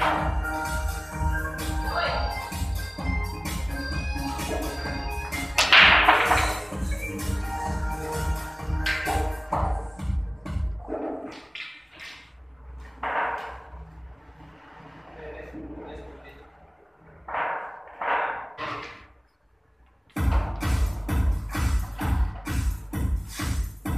Bye.